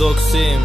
doksim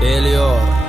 Geliyor.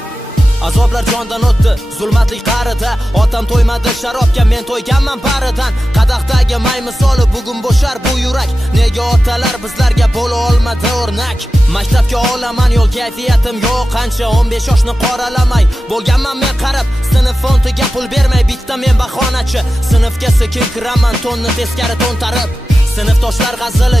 Azoblar jondan o'tdi, zulmatli qarida Otam to'ymadi sharobga, men to'yganman baridan Qadaqdagi may misoli bugun bo'shar bu yurak. Nega otalar bizlarga bo'la olmadi o'rnak? Maktabga olaman, yo'l kayfiyatim yo'q. Qancha 15 yoshni qoralamay Bo'lganman men qarab, sinf fontiga pul bermay Bitta men bahonachi, sinfga sekin kiraman Tonni teskari to'ntarib. Sinfdoshlar g'azali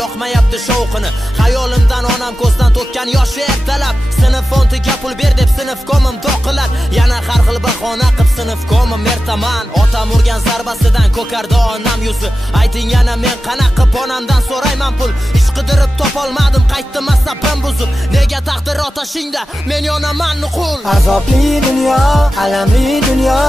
yoqmayapti shovqini xayolimdan onam ko'zdan to'kkan yoshi ertalab sinf fondiga pul ber deb sinf komim doqilar yana har xil bahona qilib sinf komim ertaman. Otam urgan zarbasidan ko'kardi onam yuzi. Ayting yana men qanaqa qilib onamdan so'rayman pul? Ish qidirib topolmadim qaytdim asabim buzib. Nega taqdir otashingda men yonaman nuqul azobli dunyo alamli dunyo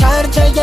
charchagan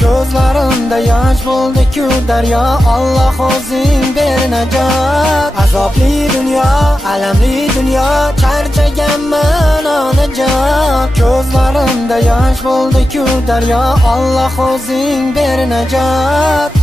ko'zlarimda yosh bo'ldi-ku daryo Alloh o'zing ber najot azobli dunyo alamli dunyo charchaganman onajon ko'zlarimda yosh bo'ldi-ku daryo Alloh o'zing ber najot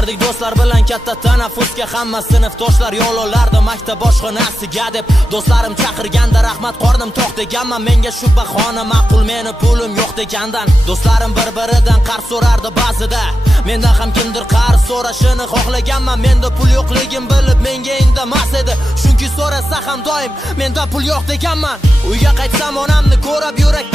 chiqardik do'stlar bilan katta tanaffusga hamma sinfdoshlar yo'lolarda maktab boshxonasiga deb do'stlarim chaqirganda rahmat qornim to'q deganman menga shu bahona ma'qul meni pulim yo'q degandan. Do'stlarim bir biridan qarz so'rardi ba'zida. Mendan ham kimdir qarz so'rashini xohlaganman. Menda pul yo'qligim bilib menga indamas edi. Chunki so'rasa ham doim menda pul yo'q deganman. Uyga qaytsam onamni ko'rib yurak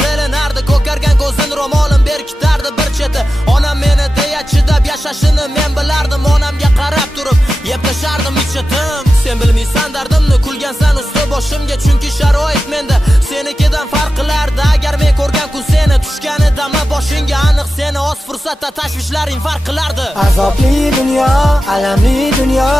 bilinardi ko'kargan ko'zini ro'molim berkitardi bir cheti. Onam meni deya chidab yashashini men bilardim. Onamga qarab turib yeb tashardim ichatim sen bilmaysan dardimni kulgansan boshimga chunki sharoit menda. Senikidan farq qilardi agar men ko'rgan kun seni tushganidami boshingga aniq seni oz fursatda tashvishlaring farq qilardi. Azobli dunyo alamli dunyo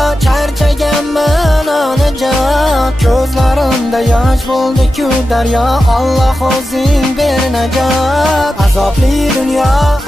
charchaganman onajon ko'zlarimda yosh bo'ldi-ku daryo Alloh o'zing ber najot azobli dunyo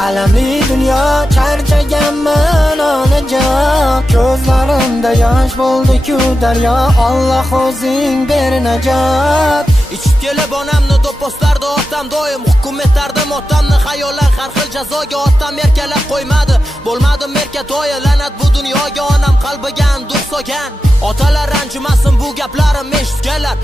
alamli dunyo charchaganman onajon ko'zlarimda yosh bo'ldi-ku daryo Alloh o'zing ber najot. Ichib kelib onamni do'pposlarda otam doim hukm etardim otamni xayollar har xil jazoga otam erkalab qo'ymadi. Bo'lmadim erkatoyi la'nat bu dunyoga onam qalbiga anduh solgan otalar ranjimasin bu gaplarim eshitganlar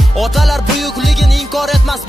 otalar buyukligini inkor etmas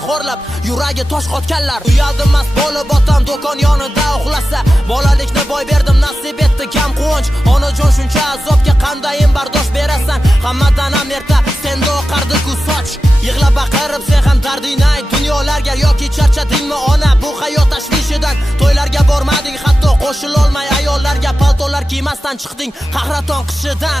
xo'rlab yuragi tosh qotganlar. Uyaldim mast bo'lib otam do'kon yonida uxlasa bolalikni boy berdim nasib etdi kam quvonch. Onajon shuncha azobga qandayin bardosh berasan? Hammadan ham erta senda oqardiku soch. Yig'lab baqirib sen ham dardingni ayt. Dunyolarga yoki charchadingmi ona? Bu hayot tashvishidan to'ylarga bormading qo'shilolmay ayollarga paltolar kiymasdan chiqding. Qahraton qishidan.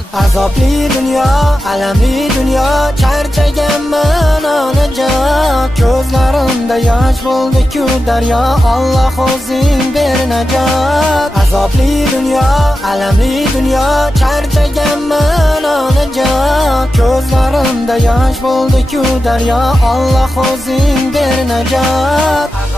Azobli dunyo alamli dunyo charchaganman onajon ko'zlarimda yosh bo'ldi-ku daryo Alloh o'zing ber najot azobli dunyo alamli dunyo charchaganman onajon ko'zlarimda yosh bo'ldi-ku daryo Alloh o'zing ber najot